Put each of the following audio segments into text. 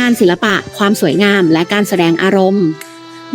งานศิลปะ ความสวยงาม และการแสดงอารมณ์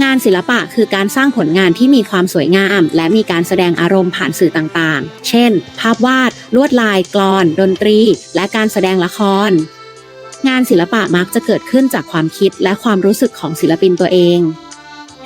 งานศิลปะคือการสร้างผลงานที่มีความสวยงาม และมีการแสดงอารมณ์ผ่านสื่อต่างๆ เช่น ภาพวาด ลวดลาย กลอน ดนตรี และการแสดงละคร งานศิลปะมักจะเกิดขึ้นจากความคิดและความรู้สึกของศิลปินตัวเอง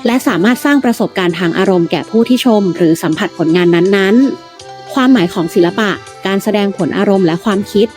และสามารถสร้างประสบการณ์ทางอารมณ์แก่ผู้ที่ชม หรือสัมผัสผลงานนั้นๆ ความหมายของศิลปะ การแสดงผลอารมณ์และความคิด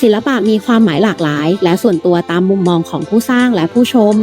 ศิลปะมีความหมายหลากหลาย และส่วนตัวตามมุมมองของผู้สร้างและผู้ชม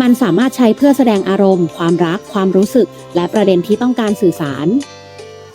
มันสามารถใช้เพื่อแสดงอารมณ์ ความรัก ความรู้สึก และประเด็นที่ต้องการสื่อสาร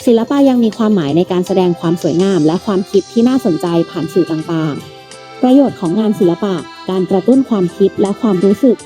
ศิลปะยังมีความหมายในการแสดงความสวยงาม และความคิดที่น่าสนใจผ่านสื่อต่างๆ ประโยชน์ของงานศิลปะ การกระตุ้นความคิดและความรู้สึก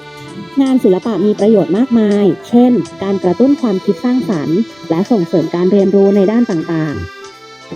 งานศิลปะมีประโยชน์มากมาย เช่น การกระตุ้นความคิดสร้างสรรค์ และส่งเสริมการเรียนรู้ในด้านต่างๆ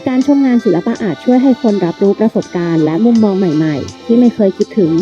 การชมงานศิลปะอาจช่วยให้คนรับรู้ประสบการณ์และมุมมองใหม่ๆ ที่ไม่เคยคิดถึง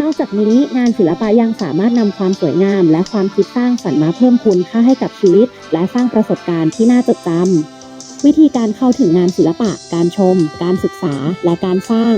นอกจากนี้งานศิลปะยังสามารถนำความสวยงาม และความคิดสร้างสรรค์มาเพิ่มคุณค่าให้กับชีวิต และสร้างประสบการณ์ที่น่าจดจำวิธีการเข้าถึงงานศิลปะ การชม การศึกษา และการสร้าง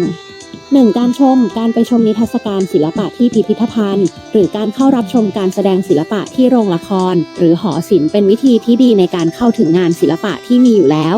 1. การชม การไปชมนิทรรศการศิลปะที่พิพิธภัณฑ์ หรือการเข้ารับชมการแสดงศิลปะที่โรงละคร หรือหอศิลป์เป็นวิธีที่ดีในการเข้าถึงงานศิลปะที่มีอยู่แล้ว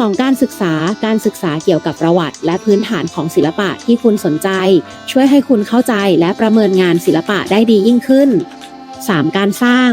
2. การศึกษา การศึกษาเกี่ยวกับประวัติ และพื้นฐานของศิลปะที่คุณสนใจ ช่วยให้คุณเข้าใจและประเมินงานศิลปะได้ดียิ่งขึ้น 3. การสร้าง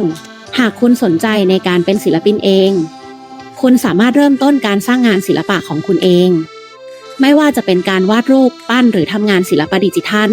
หากคุณสนใจในการเป็นศิลปินเอง คุณสามารถเริ่มต้นการสร้างงานศิลปะของคุณเอง ไม่ว่าจะเป็นการวาดรูป ปั้น หรือทำงานศิลปะดิจิทัล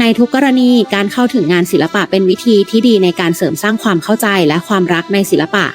ในทุกกรณีการเข้าถึงงานศิลปะเป็นวิธีที่ดีในการเสริมสร้างความเข้าใจและความรักในศิลปะ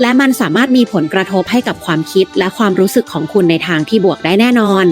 และมันสามารถมีผลกระทบให้กับความคิดและความรู้สึกของคุณในทางที่บวกได้แน่นอน